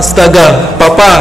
Astaga, Papa.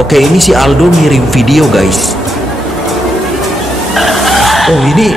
Oke, ini si Aldo ngirim video, guys. Oh, ini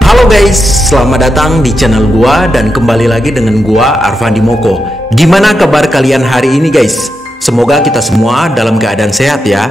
Halo guys, selamat datang di channel gua dan kembali lagi dengan gua Arfandi Moko. Gimana kabar kalian hari ini guys? Semoga kita semua dalam keadaan sehat ya.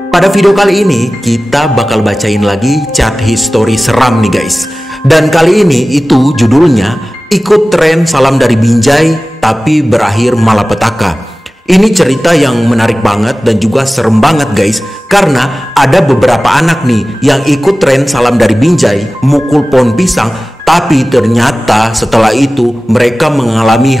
Pada video kali ini kita bakal bacain lagi chat history seram nih guys. Dan kali ini itu judulnya ikut tren salam dari Binjai tapi berakhir malapetaka. Ini cerita yang menarik banget dan juga serem banget guys Karena ada beberapa anak nih yang ikut tren salam dari Binjai Mukul pohon pisang Tapi ternyata setelah itu mereka mengalami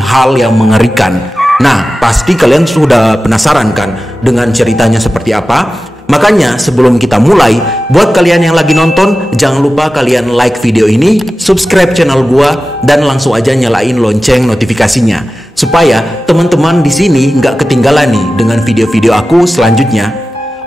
hal yang mengerikan Nah pasti kalian sudah penasaran kan dengan ceritanya seperti apa Makanya sebelum kita mulai, buat kalian yang lagi nonton, jangan lupa kalian like video ini, subscribe channel gua, dan langsung aja nyalain lonceng notifikasinya. Supaya teman-teman di sini nggak ketinggalan nih dengan video-video aku selanjutnya.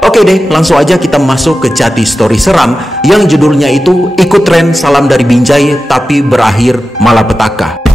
Oke deh, langsung aja kita masuk ke chat story seram yang judulnya itu ikut tren salam dari Binjai tapi berakhir malapetaka.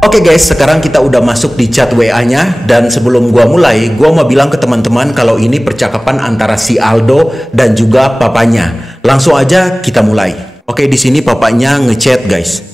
Oke okay guys, sekarang kita udah masuk di chat WA-nya dan sebelum gua mulai, gua mau bilang ke teman-teman kalau ini percakapan antara si Aldo dan juga papanya. Langsung aja kita mulai. Oke, okay, di sini papanya ngechat guys.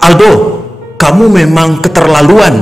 Aldo, kamu memang keterlaluan.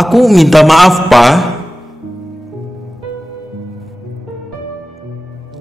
Aku minta maaf, Pak.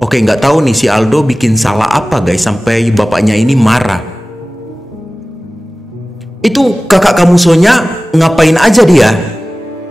Oke, nggak tahu nih si Aldo bikin salah apa guys sampai bapaknya ini marah. Itu kakak kamu Sonya ngapain aja dia?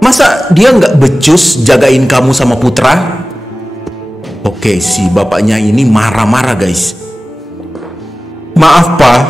Masa dia nggak becus jagain kamu sama Putra? Oke, si bapaknya ini marah-marah guys. Maaf pak,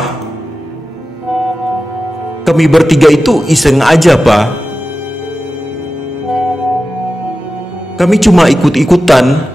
kami bertiga itu iseng aja pak. Kami cuma ikut-ikutan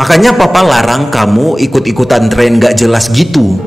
Makanya papa larang kamu ikut-ikutan tren gak jelas gitu.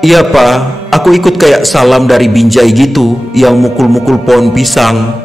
Iya pak, aku ikut kayak salam dari Binjai gitu, yang mukul-mukul pohon pisang.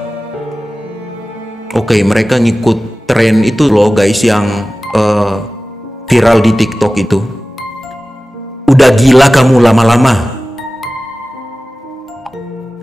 Oke, mereka ngikut tren itu loh guys yang uh, viral di TikTok itu. Udah gila kamu lama-lama.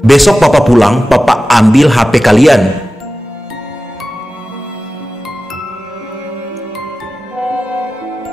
Besok papa pulang, papa ambil HP kalian.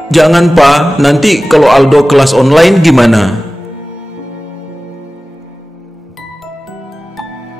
Jangan pak, nanti kalau Aldo kelas online gimana?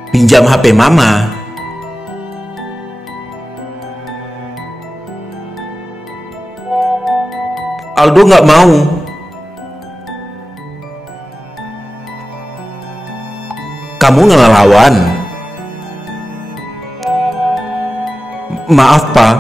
Pinjam HP mama. Aldo nggak mau. Kamu ngelawan. Maaf, Pak.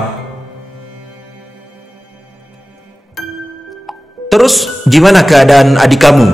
Terus gimana keadaan adik kamu?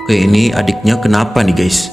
Oke, ini adiknya kenapa nih, guys?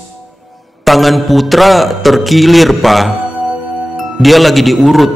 Tangan putra terkilir, Pak. Dia lagi diurut.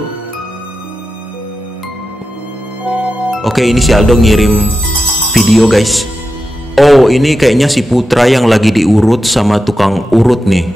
Oke, ini si Aldo ngirim video guys Oh ini kayaknya si Putra yang lagi diurut sama tukang urut nih.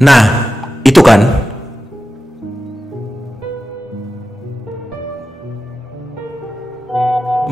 Nah itu kan?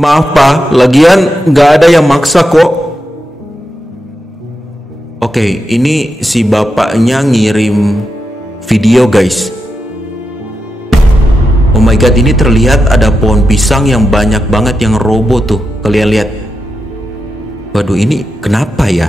Maaf pak, lagian nggak ada yang maksa kok. Oke, ini si bapaknya ngirim video guys my god, ini terlihat ada pohon pisang yang banyak banget yang roboh tuh. Kalian lihat. Waduh, ini kenapa ya?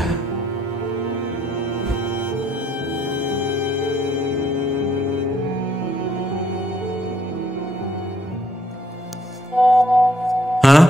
Hah?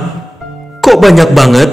Kok banyak banget?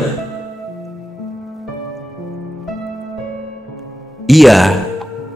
Iya,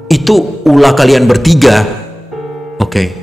itu ulah kalian bertiga. Oke. Okay.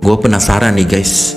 Gue penasaran nih guys.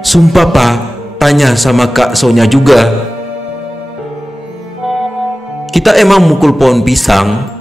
Sumpah pak, tanya sama kak Sonya juga. Kita emang mukul pohon pisang.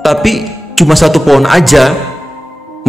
Tapi cuma satu pohon aja.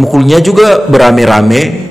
Mukulnya juga berame-rame.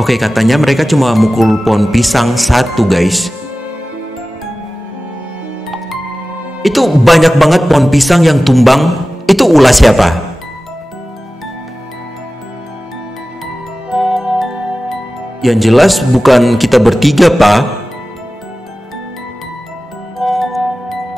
Oke, katanya mereka cuma mukul pohon pisang satu, guys. Itu banyak banget pohon pisang yang tumbang. Itu ulah siapa? Yang jelas bukan kita bertiga, Pak.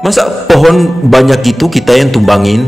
Masa pohon banyak gitu kita yang tumbangin?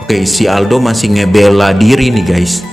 Oke, si Aldo masih ngebela diri nih, guys.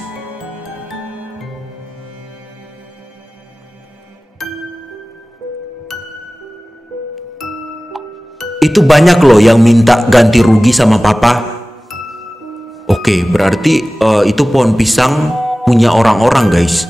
Itu banyak loh yang minta ganti rugi sama papa. Oke, berarti uh, itu pohon pisang punya orang-orang, guys.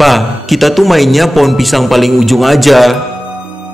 Pa, kita tuh mainnya pohon pisang paling ujung aja.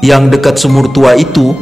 Yang dekat sumur tua itu.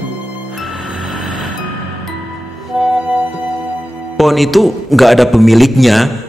Pohon itu nggak ada pemiliknya.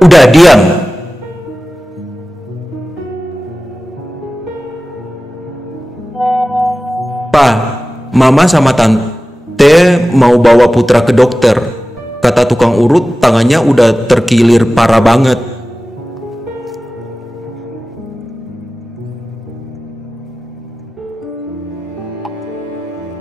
Udah diam. Mama sama tante mau bawa putra ke dokter. Kata tukang urut, tangannya udah terkilir parah banget.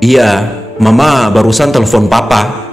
Iya, mama barusan telepon papa.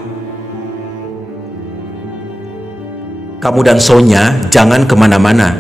Kamu dan Sonya jangan ke mana-mana.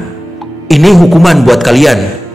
Ini hukuman buat kalian.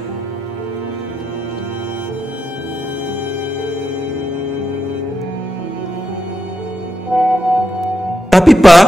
Pak,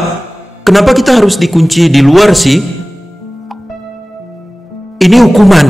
kenapa kita harus dikunci di luar sih? Ini hukuman.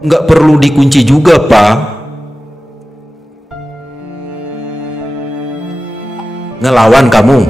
Nggak perlu dikunci juga, Pak. Ngelawan kamu.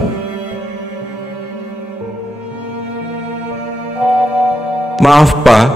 Maaf, Pak.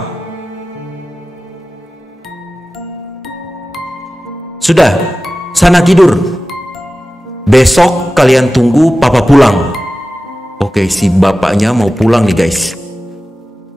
Sudah, sana tidur. Besok kalian tunggu papa pulang. Oke, si bapaknya mau pulang nih guys.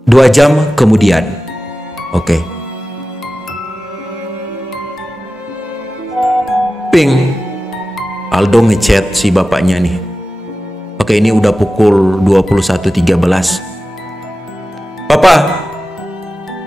Dua jam kemudian. Oke. Ping. Aldo ngechat si bapaknya nih. Oke, ini udah pukul 21.13. Papa,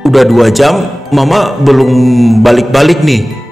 udah dua jam, mama belum balik-balik nih.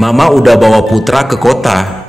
Mama udah bawa putra ke kota.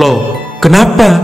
Loh, kenapa?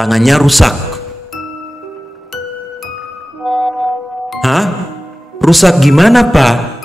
Tangannya rusak. Hah? Rusak gimana, Pak?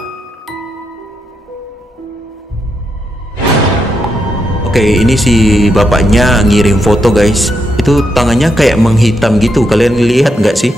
Oke, ini si bapaknya ngirim foto, guys. Itu tangannya kayak menghitam gitu. Kalian lihat nggak sih?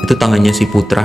Itu tangannya si Putra.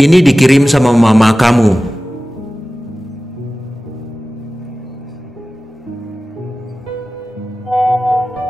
Ini dikirim sama mama kamu.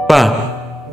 Pak,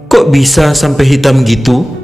kok bisa sampai hitam gitu?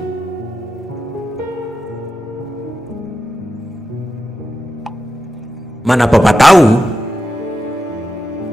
Mana papa tahu?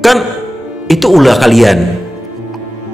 Kan itu ulah kalian.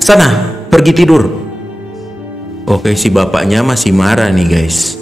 Sana, pergi tidur. Oke, si bapaknya masih marah nih, guys.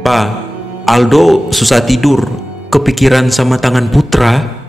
Pak, Aldo susah tidur, kepikiran sama tangan putra.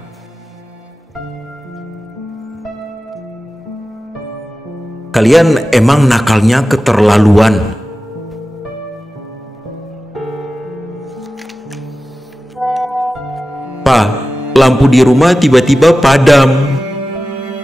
Kalian emang nakalnya keterlaluan. Pak, lampu di rumah tiba-tiba padam.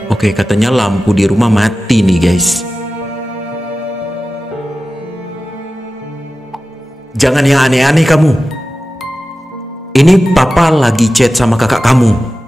Oke, katanya lampu di rumah mati nih, guys. Jangan yang aneh-aneh kamu. Ini papa lagi chat sama kakak kamu.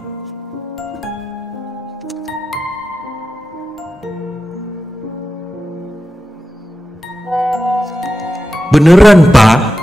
Beneran, Pak?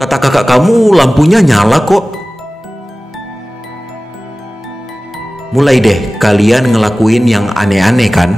Kata kakak kamu lampunya nyala kok. Mulai deh kalian ngelakuin yang aneh-aneh kan?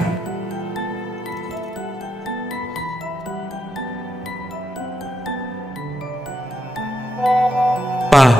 Pak,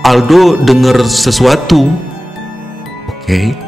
Aldo denger sesuatu. Oke.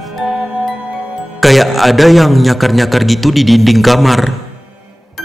Kayak ada yang nyakar-nyakar gitu di dinding kamar.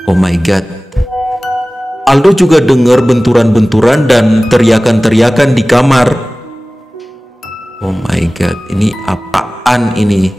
Oh my god. Aldo juga dengar benturan-benturan dan teriakan-teriakan di kamar. Oh my god, ini apaan ini?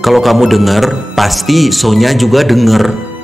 Kalau kamu dengar, pasti Sonya juga dengar.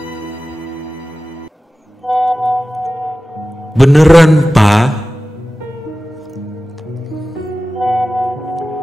Beneran, Pak?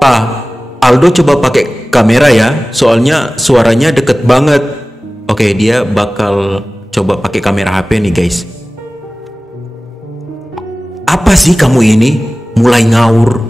Pak, Aldo coba pakai kamera ya, soalnya suaranya deket banget. Oke, dia bakal coba pakai kamera HP nih, guys. Apa sih kamu ini? Mulai ngaur.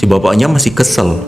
Si bapaknya masih kesel.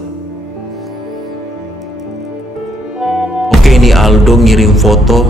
Oke, ini Aldo ngirim foto.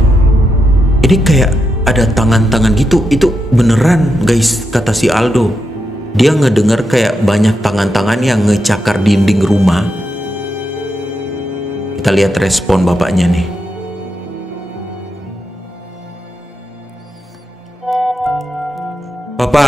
Ini kayak ada tangan-tangan gitu. Itu beneran, guys, kata si Aldo. Dia ngedenger kayak banyak tangan-tangan yang ngecakar dinding rumah. Kita lihat respon bapaknya nih. Papa,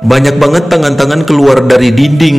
banyak banget tangan-tangan keluar dari dinding.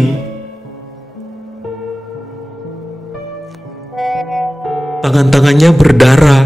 Tangan-tangannya berdarah.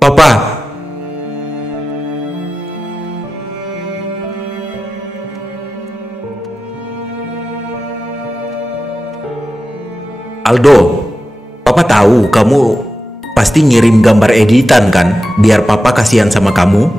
Papa, Aldo, Papa tahu kamu pasti ngirim gambar editan kan, biar Papa kasihan sama kamu.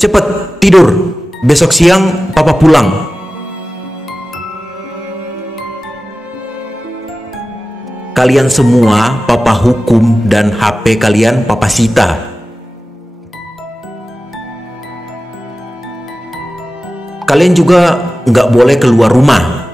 Cepet tidur, besok siang Papa pulang. Kalian semua Papa hukum dan HP kalian Papa sita. Kalian juga nggak boleh keluar rumah.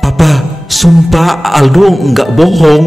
Papa, sumpah Aldo nggak bohong.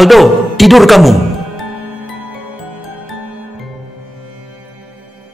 Aldo, tidur kamu.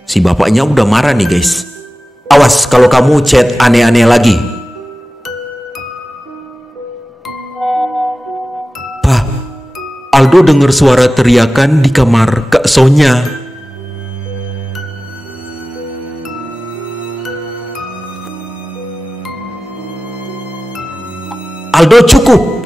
Si bapaknya udah marah nih guys. Awas kalau kamu chat aneh-aneh lagi. Aldo dengar suara teriakan di kamar Kak Sonya. Aldo cukup.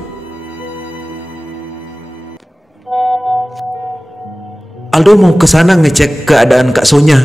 Aldo mau ke sana ngecek keadaan Kak Sonya.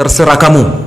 Terserah kamu.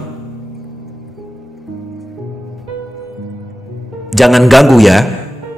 Jangan ganggu ya,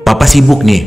papa sibuk nih.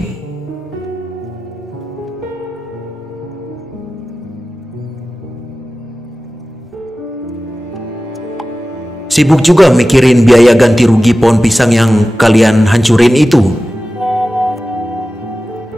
Sibuk juga mikirin biaya ganti rugi pohon pisang yang kalian hancurin itu.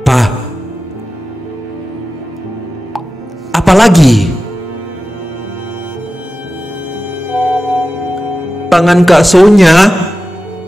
Pa, apalagi? Tangan Kak Sonya.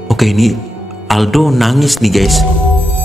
Oke, ini Aldo nangis nih guys.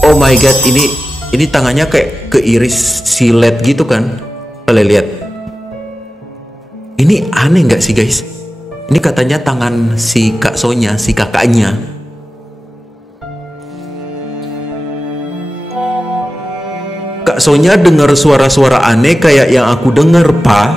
Oh my god ini ini tangannya kayak keiris silet gitu kan? Kalian lihat. Ini aneh nggak sih guys? Ini katanya tangan si kak Sonya si kakaknya. Kak Sonya dengar suara-suara aneh kayak yang aku dengar, Pak.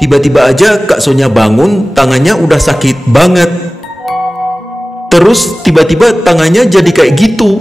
Tiba-tiba aja Kak Sonya bangun, tangannya udah sakit banget. Terus tiba-tiba tangannya jadi kayak gitu.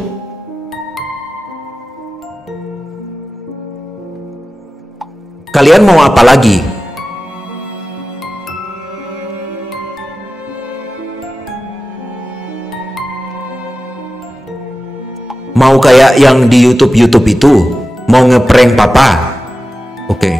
Kalian mau apa lagi? Mau kayak yang di YouTube-YouTube itu? Mau ngeprank papa? Oke.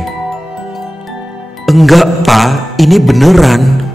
Enggak, Pak. Ini beneran.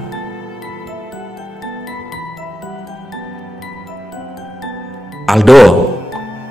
Aldo,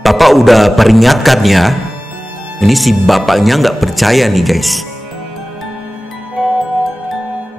Bapak udah peringatkan ya. Ini si bapaknya nggak percaya nih guys.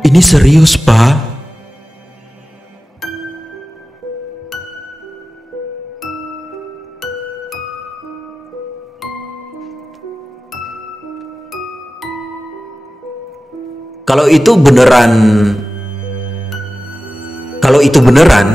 Ini serius, Pak. Kalau itu beneran Kalau itu beneran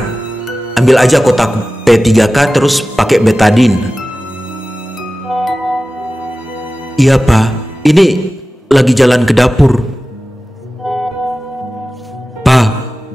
Ambil aja kotak P3K terus pakai betadin Iya pak. Ini lagi jalan ke dapur. Pak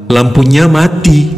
Lampunya mati.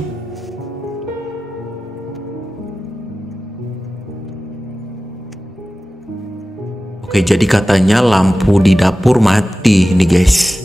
Oke jadi katanya lampu di dapur mati nih guys.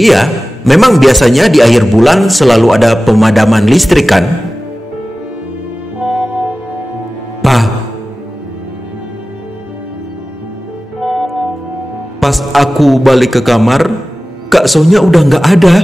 Iya, memang biasanya di akhir bulan selalu ada pemadaman listrik kan? Pak, pas aku balik ke kamar, Kak Sonya udah nggak ada.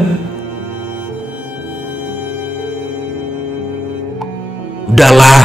Udahlah,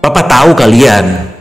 Papa tahu kalian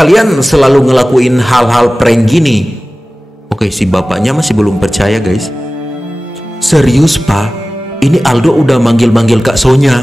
kalian selalu ngelakuin hal-hal prank gini? Oke si bapaknya masih belum percaya guys. Serius pak? Ini Aldo udah manggil-manggil kak Sonya.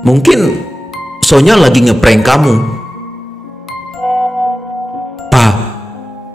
Mungkin Sonya lagi ngeprank kamu. Pak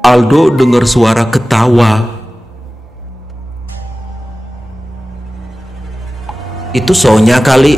Aldo dengar suara ketawa Itu Sonya kali.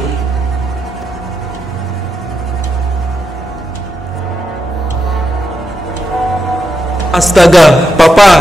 Astaga, Papa.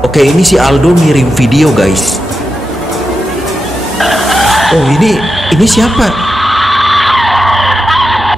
Oke, ini si Aldo ngirim video, guys. Oh, ini ini siapa?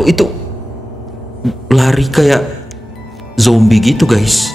Oh, itu lari kayak zombie gitu, guys.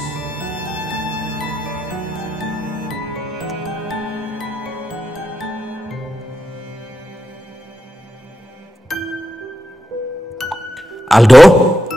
Aldo,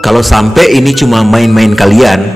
kalau sampai ini cuma main-main kalian,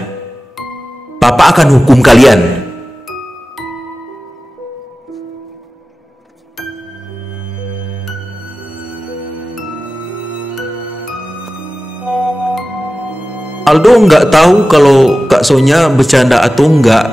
Papa akan hukum kalian. Aldo nggak tahu kalau Kak Sonya bercanda atau enggak.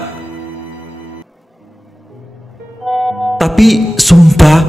Tapi sumpah,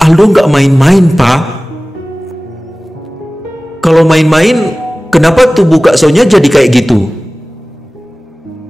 Aldo nggak main-main, Pak. Kalau main-main, kenapa tubuh Kak Sonya jadi kayak gitu?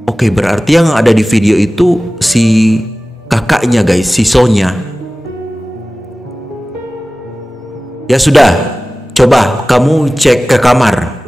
Oke, berarti yang ada di video itu si kakaknya guys, si Sonya. Ya sudah, coba kamu cek ke kamar.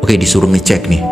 Oke, disuruh ngecek nih.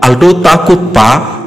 Aldo takut, Pak.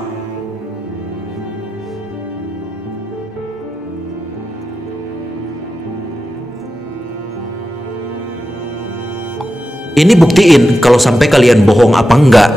Ini buktiin kalau sampai kalian bohong apa enggak.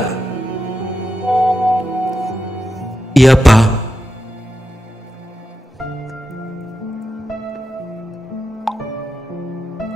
Iya, Pak.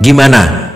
Gimana?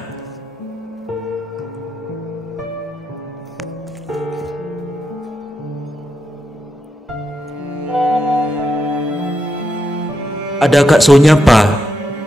Ada Kak Sonya, Pak.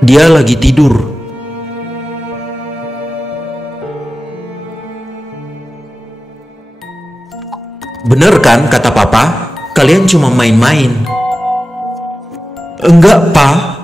Dia lagi tidur. Bener kan kata papa? Kalian cuma main-main. Enggak, pa.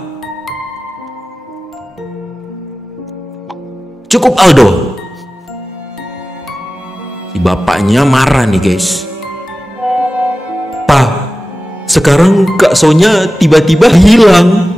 Cukup Aldo. Si bapaknya marah nih guys. Pa, sekarang Kak Sonya tiba-tiba hilang.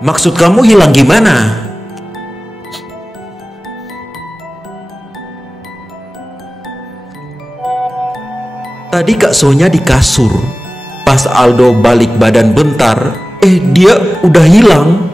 Maksud kamu hilang gimana? Tadi Kak Sonya di kasur. Pas Aldo balik badan bentar, eh dia udah hilang.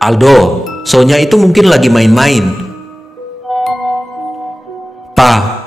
Aldo, Sonya itu mungkin lagi main-main. Pa,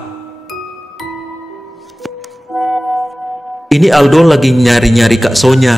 ini Aldo lagi nyari-nyari Kak Sonya.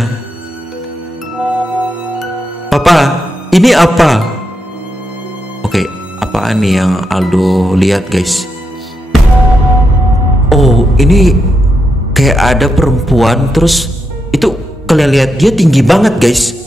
Papa, ini apa? Oke, apaan nih yang Aldo lihat guys? Oh, ini kayak ada perempuan terus itu kalian lihat dia tinggi banget guys.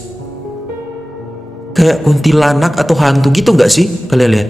Kayak kuntilanak atau hantu gitu nggak sih kalian lihat?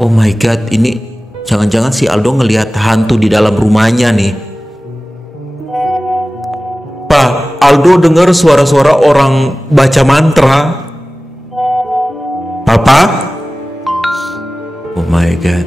Oh my god ini jangan-jangan si Aldo ngelihat hantu di dalam rumahnya nih. Pak Aldo dengar suara-suara orang baca mantra. Papa my god.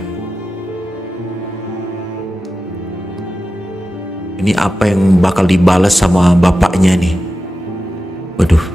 Ini apa yang bakal dibalas sama bapaknya nih? Waduh.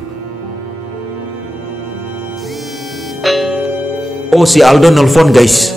Oh si Aldo nelfon guys.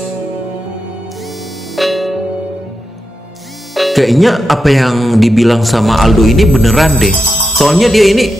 Kayaknya apa yang dibilang sama Aldo ini beneran deh. Soalnya dia ini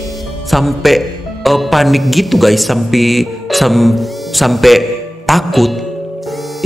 sampai uh, panik gitu guys. Sampai sam, sampai takut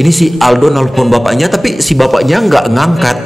Ini si Aldo nelfon bapaknya tapi si bapaknya nggak ngangkat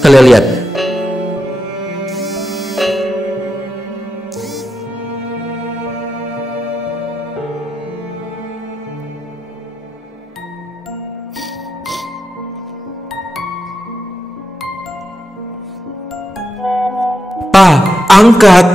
Kalian lihat angkat.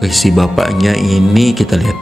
Wih, si bapaknya ini kita lihat.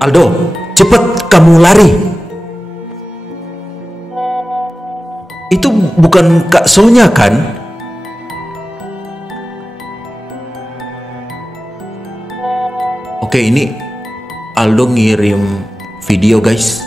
Aldo, cepet kamu lari. Itu bukan Kak Sonya kan? Oke, ini Aldo ngirim video guys.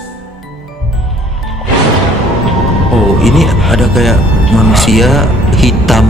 Oh, ini ada kayak manusia hitam.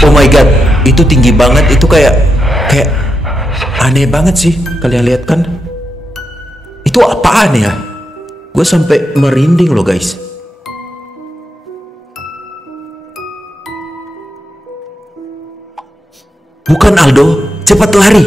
Oh my god, itu tinggi banget. Itu kayak kayak aneh banget sih. Kalian lihat kan? Itu apaan ya? Gue sampai merinding loh guys. Bukan Aldo, cepat lari.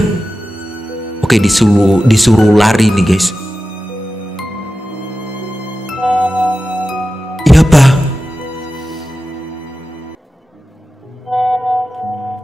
Oke, disuruh disuruh lari nih guys.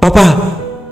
Papa,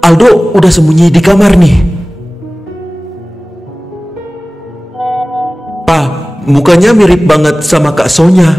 Aldo udah sembunyi di kamar nih. Pa, mukanya mirip banget sama Kak Sonya.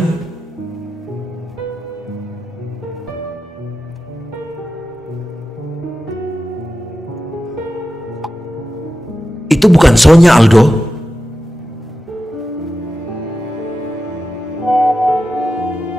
Itu bukan Sonya, Aldo.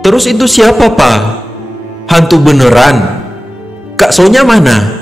Terus itu siapa, Pak? Hantu beneran? Kak Sonya mana?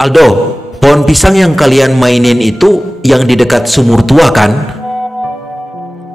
Aldo, pohon pisang yang kalian mainin itu yang di dekat sumur tua kan?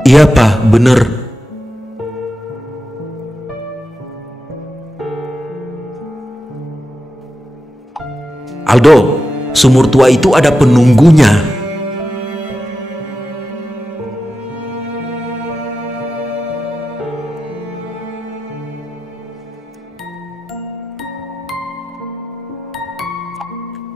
Iya pak, bener. Aldo, sumur tua itu ada penunggunya.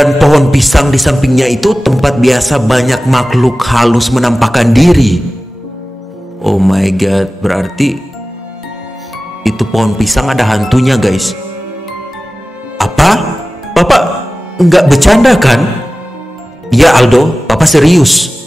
Dan pohon pisang di sampingnya itu tempat biasa banyak makhluk halus menampakkan diri. Oh my god, berarti itu pohon pisang ada hantunya guys. Apa? Bapak Enggak bercanda kan? Ya Aldo, papa serius.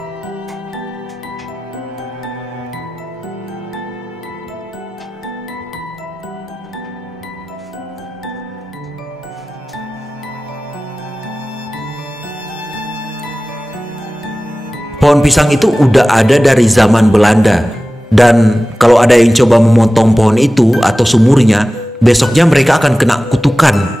Pohon pisang itu udah ada dari zaman Belanda dan kalau ada yang coba memotong pohon itu atau sumurnya, besoknya mereka akan kena kutukan.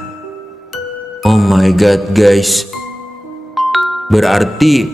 Oh my god, guys. Berarti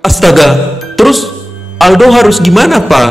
Astaga, terus Aldo harus gimana, Pak?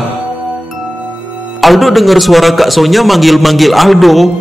Aldo dengar suara Kak Sonya manggil-manggil Aldo.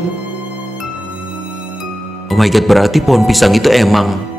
Oh my god, berarti pohon pisang itu emang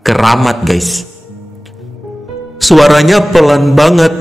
keramat, guys. Suaranya pelan banget.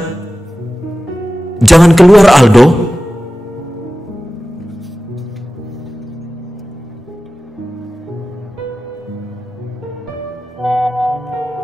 Jangan keluar, Aldo.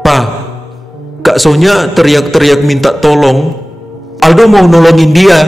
Pak, Kak Sonya teriak-teriak minta tolong. Aldo mau nolongin dia.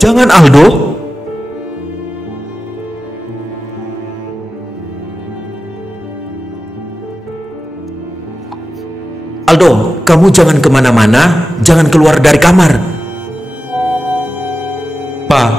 Jangan Aldo. Aldo, kamu jangan ke mana-mana, jangan keluar dari kamar. Pak,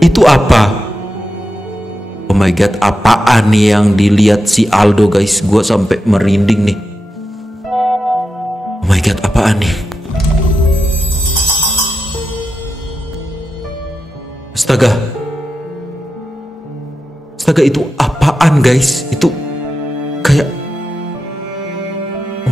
itu apa? Oh my god, apaan nih yang dilihat si Aldo guys? Gue sampai merinding nih. Oh my god, apaan nih? Astaga. Astaga itu apaan guys? Itu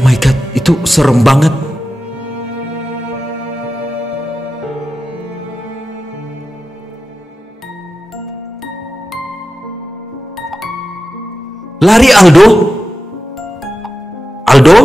my god, itu serem banget. Lari Aldo. Aldo?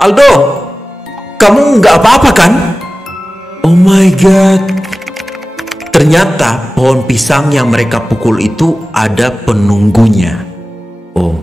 Aldo, kamu nggak apa-apa kan? Oh my god. Ternyata pohon pisang yang mereka pukul itu ada penunggunya. Oh.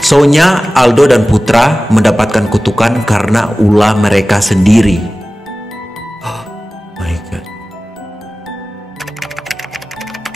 Sonya, Aldo, dan Putra mendapatkan kutukan karena ulah mereka sendiri. Oh my god.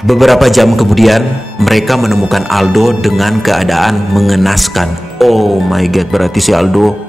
Beberapa jam kemudian, mereka menemukan Aldo dengan keadaan mengenaskan. Oh my god, berarti si Aldo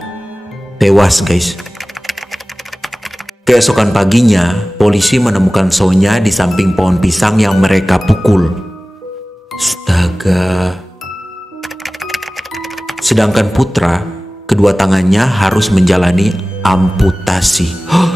tewas, guys. Keesokan paginya, polisi menemukan Sonya di samping pohon pisang yang mereka pukul. Astaga. Sedangkan Putra, kedua tangannya harus menjalani amputasi. Oh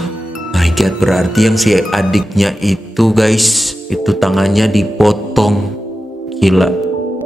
my berarti yang si adiknya itu guys, itu tangannya dipotong. Gila.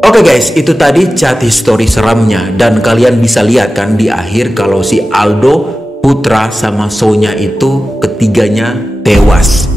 Oke guys, itu tadi chat history seramnya dan kalian bisa lihat kan di akhir kalau si Aldo Putra sama Sonya itu ketiganya tewas.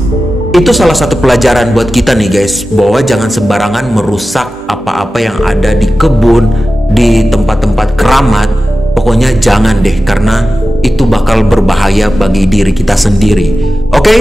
Itu salah satu pelajaran buat kita nih guys, bahwa jangan sembarangan merusak apa-apa yang ada di kebun, di tempat-tempat keramat. Pokoknya jangan deh, karena itu bakal berbahaya bagi diri kita sendiri. Oke,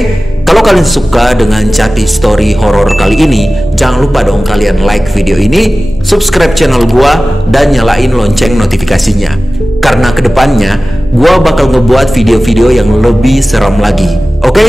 kalau kalian suka dengan chatty story horor kali ini, jangan lupa dong kalian like video ini, subscribe channel gua, dan nyalain lonceng notifikasinya. Karena ke depannya gue bakal ngebuat video-video yang lebih seram lagi. Oke?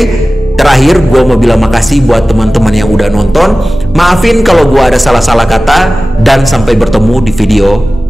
Terakhir, gue mau bilang makasih buat teman-teman yang udah nonton. Maafin kalau gue ada salah-salah kata, dan sampai bertemu di video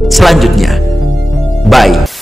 selanjutnya. Bye.